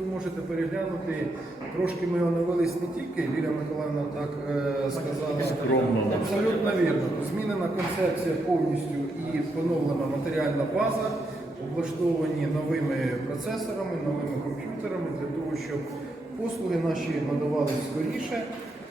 ви можете переглянути. Трошки ми оновились не тільки, Лілія Миколаївна так е, сказала. Скромно. Абсолютно вірно. Змінена концепція повністю і поновлена матеріальна база, облаштовані новими процесорами, новими комп'ютерами для того, щоб послуги наші надавались скоріше.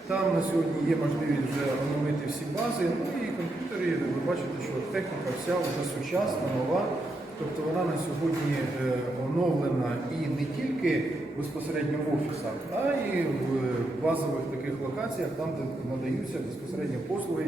Там на сьогодні є можливість вже оновити всі бази. Ну і комп'ютери, ви бачите, що техніка вся вже сучасна, нова. Тобто вона на сьогодні е, оновлена і не тільки безпосередньо в офісах, а і в базових таких локаціях, там, де надаються безпосередньо послуги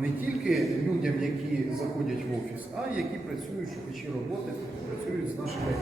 не тільки людям, які заходять в офіс, а й які працюють, шукачі роботи, працюють з нашими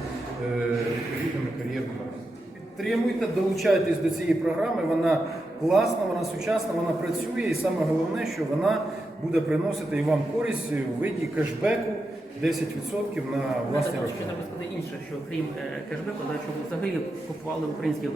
е, відповідними кар'єрними. Підтримуйте, долучайтесь до цієї програми. Вона класна, вона сучасна, вона працює, і саме головне, що вона буде приносити і вам користь у виді кешбеку 10% на власні Ще рахунки. треба сказати інше, що крім е, кешбеку, да, щоб взагалі купували українські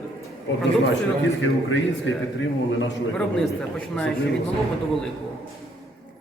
Однозначно, тільки українське підтримували нашу економіку. починаючи від малого до великого,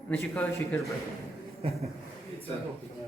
не чекаючи кешбеку.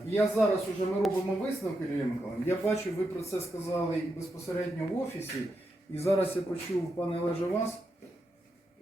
Я зараз уже ми робимо висновки, Миколаївна. Я бачу, ви про це сказали безпосередньо в офісі. І зараз я почув, пане Олеже, вас.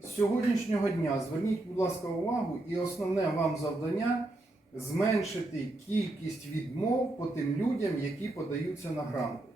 З сьогоднішнього дня зверніть, будь ласка, увагу, і основне вам завдання зменшити кількість відмов по тим людям, які подаються на гранту.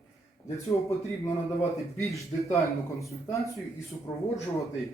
Для цього потрібно надавати більш детальну консультацію і супроводжувати,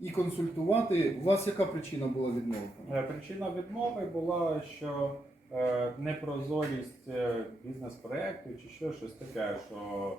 і консультувати. У вас яка причина була відмови? Е, Причина відмови була, що е, непрозорість е, бізнес-проекту чи що, щось таке, що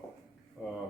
е,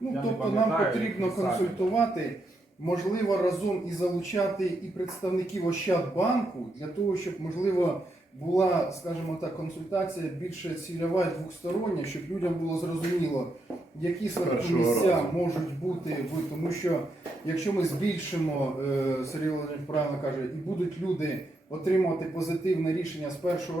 Ну, Я не тобто нам потрібно консультувати, можливо, разом і залучати і представників Ощадбанку для того, щоб, можливо, була, скажімо так, консультація більше цільова і двостороння, щоб людям було зрозуміло, які першого місця разу. можуть бути в тому, що якщо ми збільшимо, е, Сергій Володимирович правильно каже, і будуть люди отримувати позитивне рішення з першого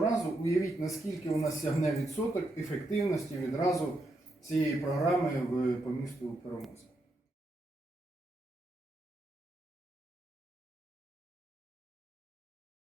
разу, уявіть, наскільки у нас сягне відсоток ефективності відразу цієї програми в, по місту Переможця.